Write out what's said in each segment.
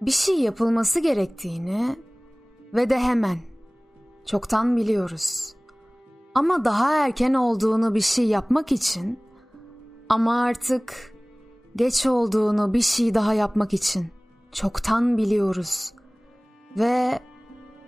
bir şey yapılması gerektiğini ve de hemen çoktan biliyoruz. Ama daha erken olduğunu bir şey yapmak için ama artık geç olduğunu bir şey daha yapmak için çoktan biliyoruz. Ve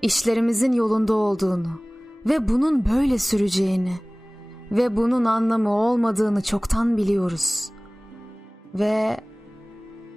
işlerimizin yolunda olduğunu ve bunun böyle süreceğini ve bunun anlamı olmadığını çoktan biliyoruz. Ve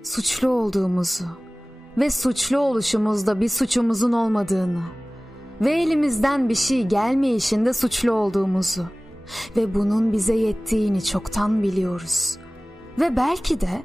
suçlu olduğumuzu ve suçlu oluşumuzda bir suçumuzun olmadığını ve elimizden bir şey gelmeyişinde suçlu olduğumuzu ve bunun bize yettiğini çoktan biliyoruz. Ve belki de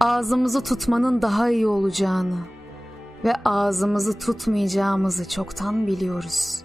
ağzımızı tutmanın daha iyi olacağını ve ağzımızı tutmayacağımızı çoktan biliyoruz.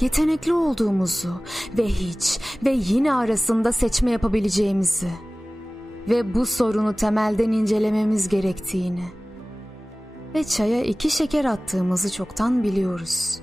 Yetenekli olduğumuzu ve hiç ve yine arasında seçme yapabileceğimizi ve bu sorunu temelden incelememiz gerektiğini ve çaya iki şeker attığımızı çoktan biliyoruz.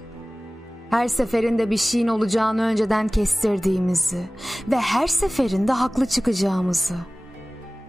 Her seferinde bir şeyin olacağını önceden kestirdiğimizi ve her seferinde haklı çıkacağımızı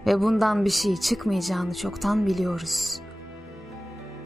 ve bundan bir şey çıkmayacağını çoktan biliyoruz.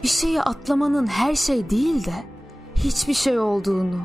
Bir şeyi atlamanın her şey değil de hiçbir şey olduğunu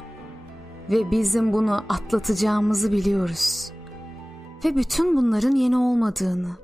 ve bizim bunu atlatacağımızı biliyoruz. Ve bütün bunların yeni olmadığını,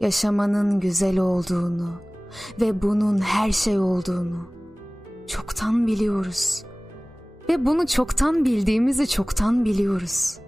yaşamanın güzel olduğunu ve bunun her şey olduğunu çoktan biliyoruz. Ve bunu çoktan bildiğimizi çoktan biliyoruz.''